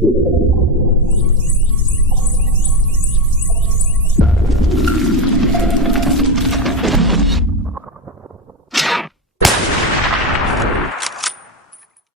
Thank you.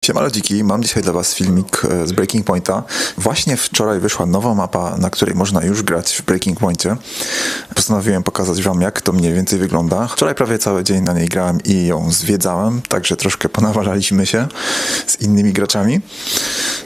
Siemano dziki, mam dzisiaj dla was filmik e, z Breaking Pointa. Właśnie wczoraj wyszła nowa mapa, na której można już grać w Breaking Pointie. Postanowiłem pokazać wam jak to mniej więcej wygląda. Wczoraj prawie cały dzień na niej grałem i ją zwiedzałem, także troszkę ponawalaliśmy się z innymi graczami.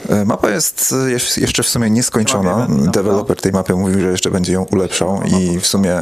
E, mapa jest e, jeszcze w sumie nieskończona. Deweloper tej mapy mówił, że jeszcze będzie ją ulepszał no, no, i no. w sumie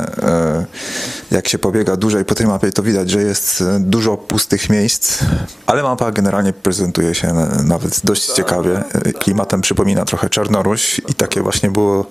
jak się pobiega dłużej po tej mapie to widać, że jest dużo pustych miejsc, ale mapa generalnie prezentuje czuję się nawet dość ciekawie. Klimatem przypomina trochę Czarnoruś i takie właśnie było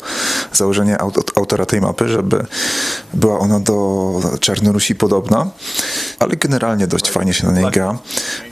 założenie autora tej mapy, żeby była ona do Czarnorusi podobna, ale generalnie dość fajnie się na niej gra.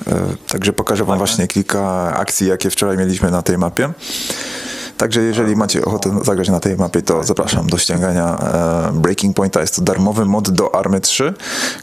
E, także pokażę wam właśnie kilka akcji, jakie wczoraj mieliśmy na tej mapie. Także jeżeli macie ochotę zagrać na tej mapie, to zapraszam do ściągania e, Breaking Pointa. Jest to darmowy mod do Army 3.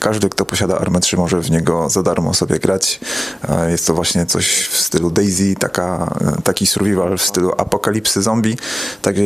Każdy, kto posiada Armę 3 może w niego za darmo sobie grać. E, jest to właśnie coś w stylu Daisy, taka, e, taki survival w stylu apokalipsy zombie. Także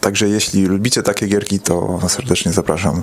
Także jeśli lubicie takie gierki, to serdecznie zapraszam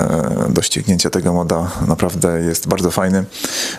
e, do ściągnięcia tego moda. Naprawdę jest bardzo fajny.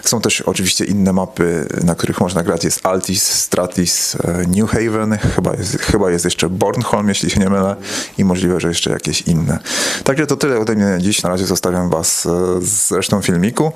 Są też oczywiście inne mapy, na których można grać. Jest Altis, Stratis, e, New Haven, chyba jest, chyba jest jeszcze Bornholm, jeśli się nie mylę i możliwe, że jeszcze jakieś inne. Także to tyle ode mnie dziś. Na razie zostawiam Was e, z resztą filmiku.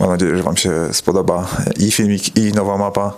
Mam nadzieję, że Wam się spodoba i filmik, i nowa mapa.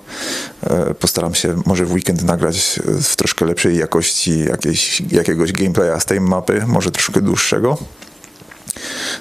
Postaram się może w weekend nagrać w troszkę lepszej jakości jakieś jakiegoś gameplaya z tej mapy, może troszkę dłuższego.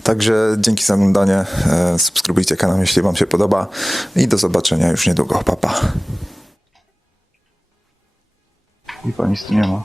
Także dzięki za oglądanie, e, subskrybujcie kanał, jeśli Wam się podoba i do zobaczenia już niedługo. Papa. Pa. Chyba nic tu nie ma.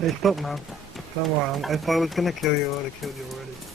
Hey, stop now. Don't worry, I thought I was gonna kill you, I would have killed you already.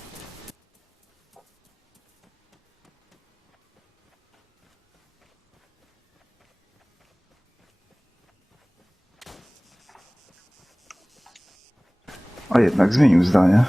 A jednak zmienił zdanie.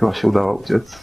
Chyba się udało uciec.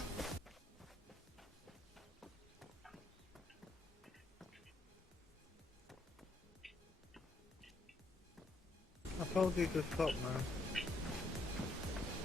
I told you to stop, man.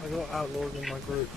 I got outlaws in my group.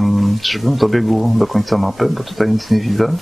um, żebym dobiegł do końca mapy, bo tutaj nic nie widzę.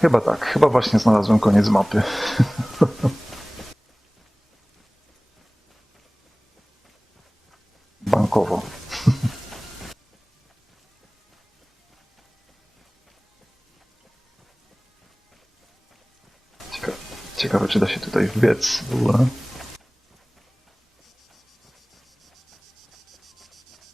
Chyba tak, chyba właśnie znalazłem koniec mapy. biec w ogóle.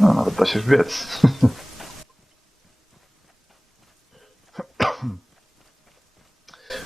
No, nawet no, da się wbiec.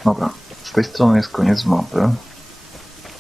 Dobra, z tej strony jest koniec mapy.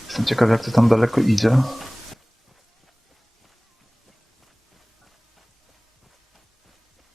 Jestem ciekaw jak to tam daleko idzie.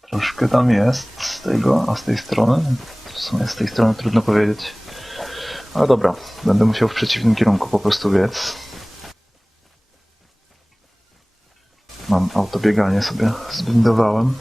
Troszkę tam jest z tego, a z tej strony w sumie z tej strony trudno powiedzieć. Ale dobra, będę musiał w przeciwnym kierunku po prostu biec. Mam autobieganie sobie zbindowałem.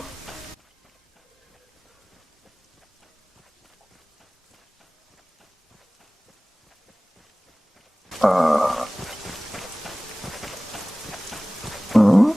Hmm?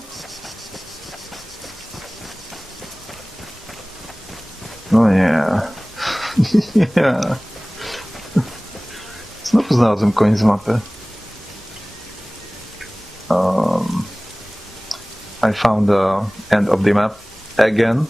No nie. Yeah, Znowu znalazłem koniec mapy. Um, I found the end of the map again.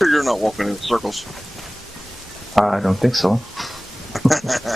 You're not walking in circles. I don't think so.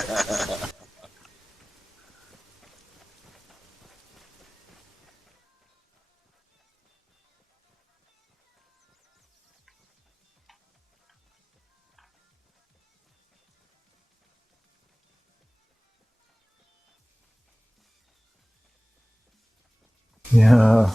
Yeah.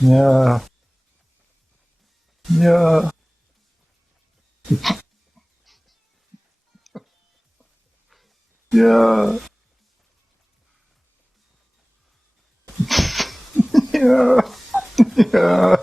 Yeah. Yeah. yeah. yeah. Yeah.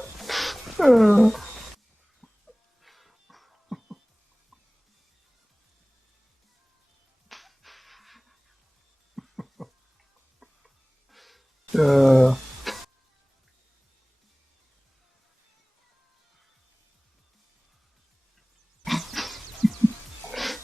Yeah. uh.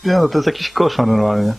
Nie no, to jest jakiś koszmar normalnie.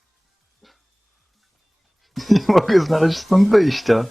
Nie mogę znaleźć stąd wyjścia.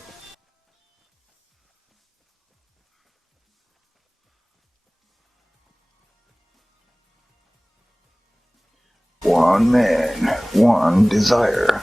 One man, one desire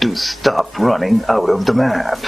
to stop running out of the map.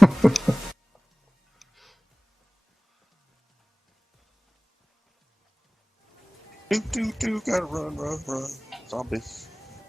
Do do do, gotta run, run, run. Zombies.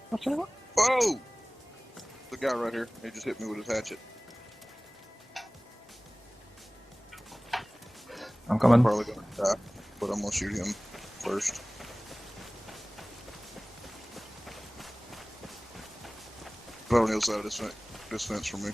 What's that? Whoa! The guy right here. He just hit me with his hatchet. I'm coming. I'm probably gonna die, but I'm gonna shoot him first. Probably on the other side of this fence, this fence for me.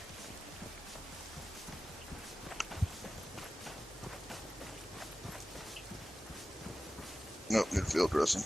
Nope, midfield dressing.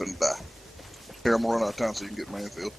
and die. Here, I'm gonna run out of time so you can get my Manfield.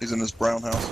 He's in this brown house.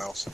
Got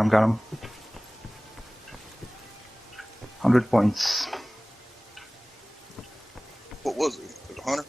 him, got him. 100 points. What was it? Was it hunter?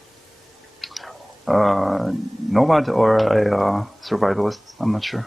Uh, nomad or a uh, survivalist, I'm not sure.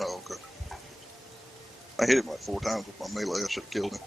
Oh, okay. I hit him like four times with my melee, I should have killed him.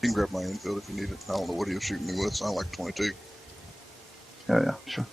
You can grab my infield if you need it. I don't know what he was shooting me with. Sound like 22. Yeah, yeah, sure.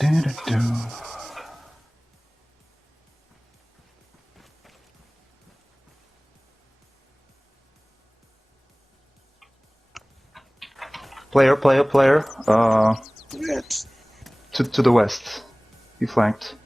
Da -da -da. Player, player, player. Uh, to to the west. He flanked.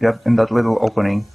Yep, in that little opening.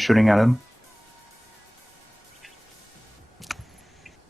shooting at him.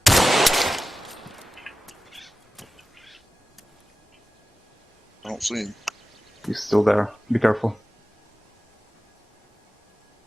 I don't see him. He's still there. Be careful.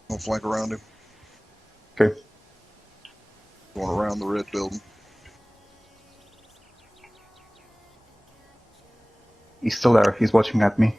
I'll flank around him. Okay. Going around the red building. He's still there. He's watching at me.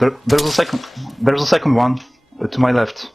There, there's a second. There's a second one uh, to my left.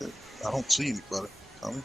I don't see anybody coming.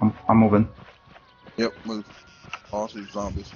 I'm, I'm moving. Yep, move. All see zombies.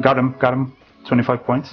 Got him, got him. 25 points.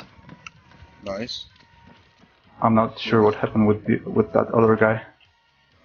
Nice. I'm not sure what happened with the, with that other guy.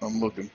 I'm looking.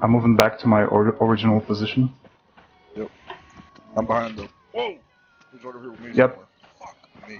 I'm moving back to my or original position. Yep. I'm behind them. Whoa! He's over here with me. Yep.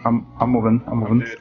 I'm I'm moving. I'm moving. I'm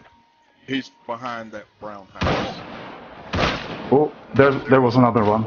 He's behind that brown house. Oh, there there was another one.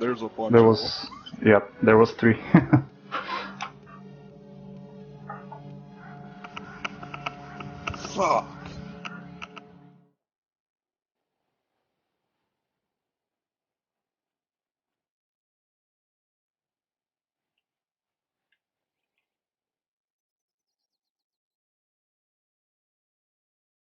There's a bunch. There was. Yep. There was three. Fuck.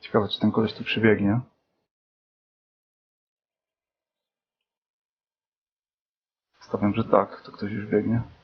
Ciekawe, czy ten koleś tu przybiegnie. Stawiam, że tak, to ktoś już biegnie.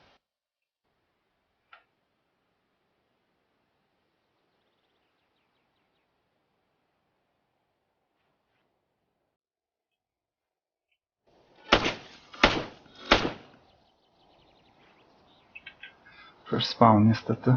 Przecież spał niestety.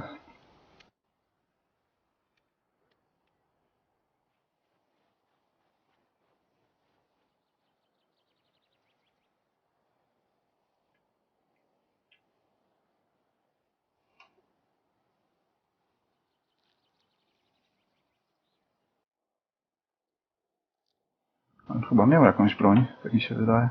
chyba miał jakąś broń, tak mi się wydaje.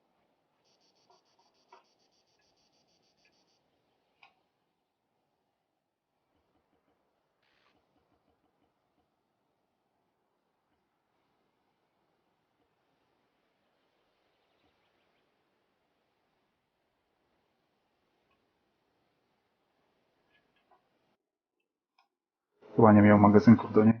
Chyba nie miał magazynków do niej.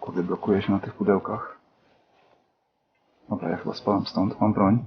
Kurde, blokuje się na tych pudełkach. Dobra, ja chyba spalam stąd, mam broń.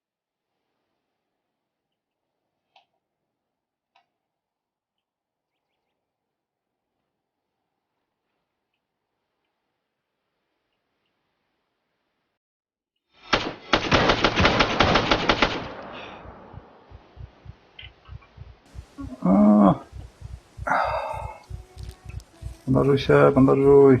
Bandażuj się, bandażuj.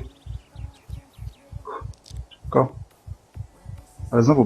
Szybko. Ale znowu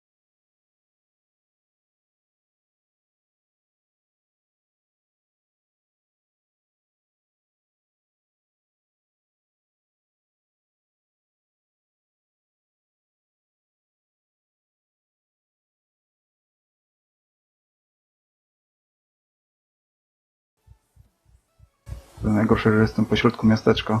najgorsze, że jestem pośrodku miasteczka.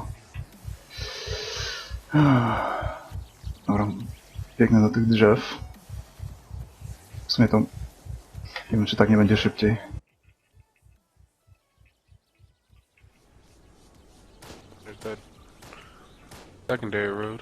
Dobra, biegnę do tych drzew. W sumie to... Nie wiem, czy tak nie będzie szybciej. secondary road.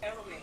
Tell me,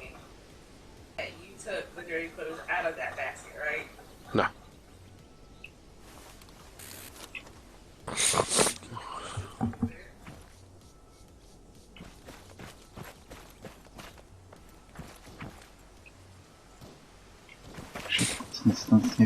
you took the dirty clothes out of that basket, right? No.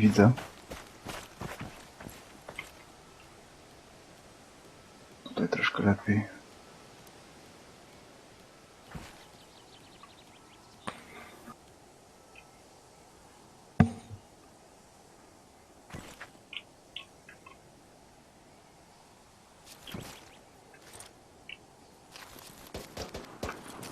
widzę. Tutaj troszkę lepiej.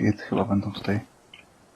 świt chyba będą tutaj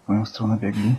w moją stronę biegli.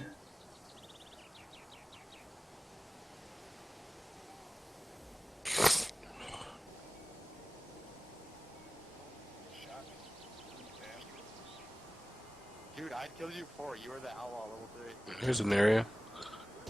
Here's an area.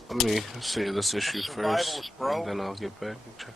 Let me see this issue first, and then I'll get back and check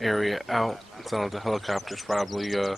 area out. It's on the helicopters, probably uh,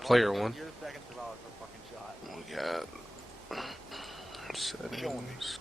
player one got settings.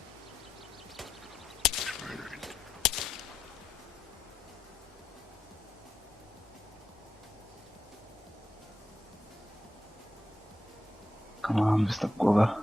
Come on, Mr. Glover.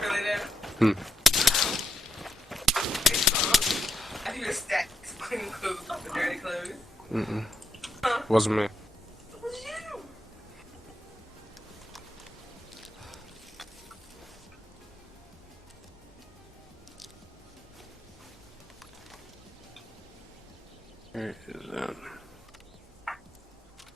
Really there? Hmm. Mm-mm. Wasn't me.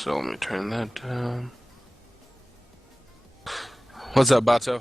so let me turn that down. What's up, Bato?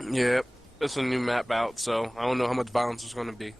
Yep, yeah, it's a new map out, so I don't know how much violence is going to be.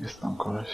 Jest tam koleś.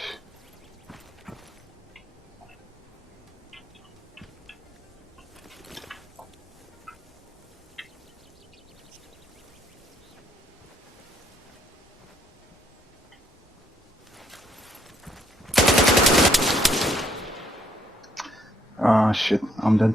Ah, shit, I'm dead.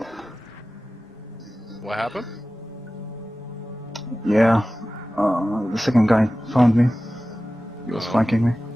What happened? Yeah, uh, the second guy found me. He was oh. flanking me.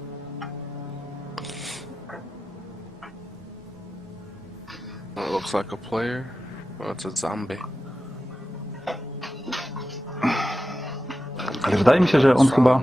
looks like a player. Well, it's a zombie. Ale wydaje mi się, że on chyba...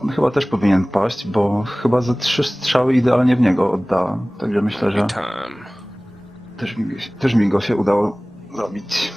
On chyba też powinien paść, bo chyba za trzy strzały idealnie w niego odda. Także myślę, że... Też mi, też mi go się udało zabić.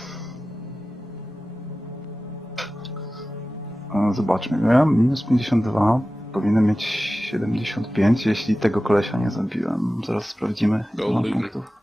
Zobaczmy, miałem minus 52, powinienem mieć 75, jeśli tego kolesia nie zabiłem. Zaraz sprawdzimy, ile mam punktów.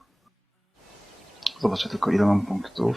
Zobaczę tylko ile mam punktów.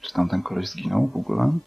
Czy tamten koleś zginął w ogóle?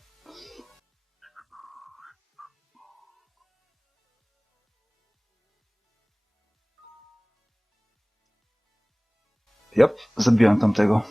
Jop, zabiłem tamtego.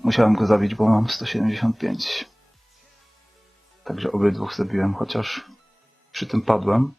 Musiałem go zabić, bo mam 175. Także obydwóch zabiłem, chociaż przy tym padłem,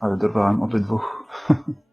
ale dorwałem obydwóch.